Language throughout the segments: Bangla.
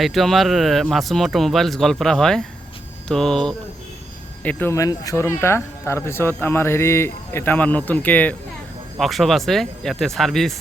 এইটো আমাৰ মাছুম অটোমোবাইলছ গোৱালপাৰা হয়। তো এইটো মেইন শ্ব'ৰুমটা তাৰপিছত আমাৰ হেৰি, এটা আমাৰ নতুনকৈ ৱৰ্কশ্বপ আছে, ইয়াতে ছাৰ্ভিচ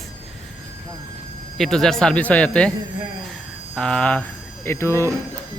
এইটো যাৰ ছাৰ্ভিচ হয় ইয়াতে। এইটো,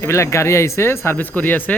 এইবিলাক গাড়ী আহিছে ছাৰ্ভিচ কৰি আছে।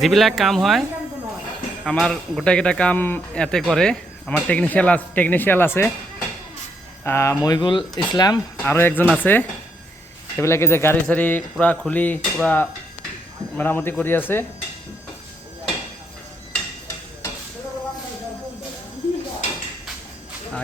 যিবিলাক কাম হয়, আমাৰ গোটেইকেইটা কাম ইয়াতে কৰে। আমাৰ টেকনিচিয়াল টেকনিচিয়াল আছে। মহিবুল ইছলাম আৰু একজন আছে। সেইবিলাকে যে গাড়ী চাড়ী পূৰা খুলি, পূৰা মেৰামতি কৰি আছে।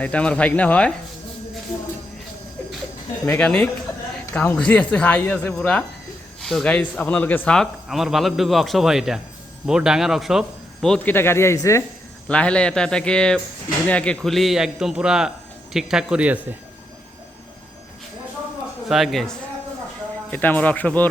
এটা আমাৰ ভাইকনা হয়। মেকানিক। কাম কৰি আছে, হাঁহি আছে পূৰা। তো গাইজ আপোনালোকে চাওক, আমাৰ বালকডুবি ৱৰ্কশ্বপ হয় এটা। বহুত ডাঙৰ ৱৰ্কশ্বপ বহুতকেইটা গাড়ী আহিছে। লাহে লাহে এটা এটাকৈ ধুনীয়াকৈ খুলি একদম পূৰা ঠিক ঠাক কৰি আছে। চাওক গাইজ এটা আমাৰ ৱৰ্কশ্বপৰ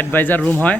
এডভাইজাৰ ৰুম হয়।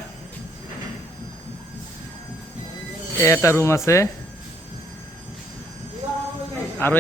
এই এটা ৰুম আছে।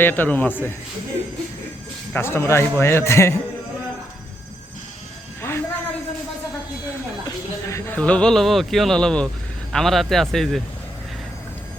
এই এটা ৰুম আছে। কাষ্টমাৰ আহিব ইয়াতে ল'ব ল'ব কিয় নল'ব আমাৰ ইয়াতে আছে এই যে।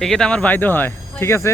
এইকেইটা আমাৰ বাইদেউ হয় ঠিক আছে?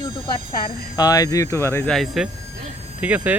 YouTuber sir. অঁ এই যে ইউটিউবাৰ এই যে আহিছে ঠিক আছে?